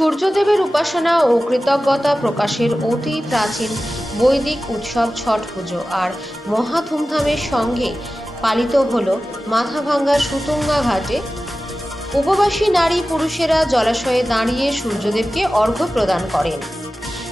সূর্যদেবের উপাসনা ও কৃতজ্ঞতা প্রকাশের অতি প্রাচীন বৈদিক উৎসব ছট পুজো। আর মহা ধুমধামের সঙ্গে পালিত হল মাথাভাঙ্গা সুতুঙ্গা ঘাটে। উপবাসী নারী পুরুষেরা জলাশয়ে দাঁড়িয়ে সূর্যদেবকে অর্ঘ্য প্রদান করেন।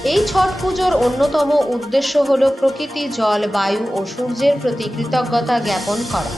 এই ছট পুজোর অন্যতম উদ্দেশ্য হল প্রকৃতি, জল, বায়ু ও সূর্যের প্রতি কৃতজ্ঞতা জ্ঞাপন করা।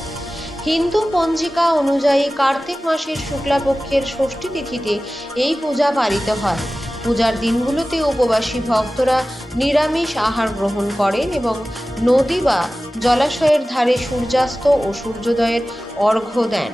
হিন্দু পঞ্জিকা অনুযায়ী কার্তিক মাসের শুক্লাপক্ষের ষষ্ঠী তিথিতে এই পূজা পালিত হয়। পূজার দিনগুলোতে উপবাসী ভক্তরা নিরামিষ আহার গ্রহণ করেন এবং নদী বা জলাশয়ের ধারে সূর্যাস্ত ও সূর্যোদয়ের অর্ঘ্য দেন।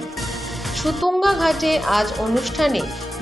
সুতুঙ্গা ঘাটে আজ অনুষ্ঠানে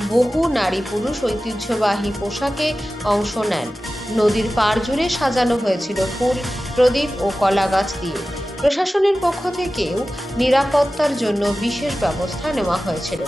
বহু নারী পুরুষ ঐতিহ্যবাহী পোশাকে অংশ নেন। নদীর পাড় জুড়ে সাজানো হয়েছিল ফুল, প্রদীপ ও কলা গাছ দিয়ে। প্রশাসনের পক্ষ থেকেও নিরাপত্তার জন্য বিশেষ ব্যবস্থা নেওয়া হয়েছিল।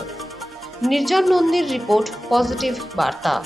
নির্জন নন্দীর রিপোর্ট, পজিটিভ বার্তা।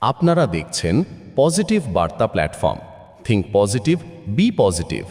আপনারা দেখছেন পজিটিভ বার্তা platform. Think positive be positive